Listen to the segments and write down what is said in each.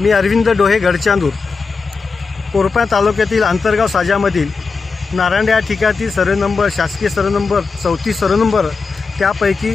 मी अरविंद डोहे गडचांदूर. कोरपा तालुक्यातील आंतरगाव साजामधील नारायण या ठिकाणी सर्व नंबर शासकीय सर्व नंबर चौतीस सर्व नंबर त्यापैकी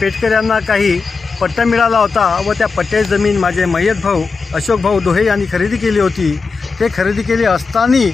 पेटकऱ्यांना काही पट्टा मिळाला होता व त्या पट्ट्याची जमीन माझे मय्यत भाऊ अशोक भाऊ दोहे यांनी खरेदी केली होती. ते खरेदी केली असताना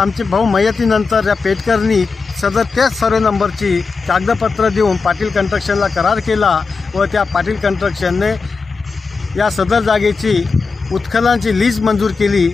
आमचे भाऊ मयतीनंतर या पेटकरनी सदर त्याच सर्व नंबरची कागदपत्र देऊन पाटील कन्स्ट्रक्शनला करार केला व त्या पाटील कन्स्ट्रक्शनने या सदर जागेची उत्खननाची लीज मंजूर केली.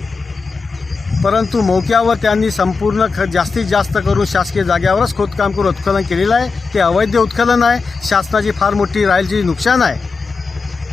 परंतु मोक्यावर त्यांनी संपूर्ण ख जास्तीत जास्त करून शासकीय जाग्यावरच खोदकाम करून उत्खनन केलेलं आहे. ते अवैध उत्खनन आहे. शासनाची फार मोठी रायलची नुकसान आहे.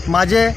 माझे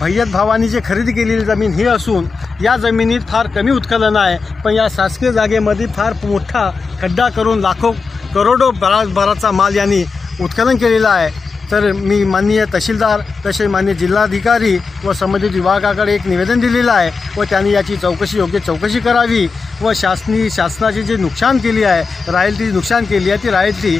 भय्यत भावानी जे खरेदी केलेली जमीन ही असून या जमिनीत फार कमी उत्खनन आहे. पण या शासकीय जागेमध्ये फार मोठा खड्डा करून लाखो करोडो भरा भराचा माल यांनी उत्खनन केलेला आहे. तर मी माननीय तहसीलदार तसे माननीय जिल्हाधिकारी व संबंधित विभागाकडे एक निवेदन दिलेलं आहे व त्यांनी याची चौकशी योग्य चौकशी करावी व शासनी शासनाची जे नुकसान केली आहे रायल्टी नुकसान केली आहे ती रायल्टी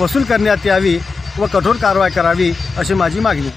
वसूल करण्यात यावी व कठोर कारवाई करावी अशी माझी मागणी.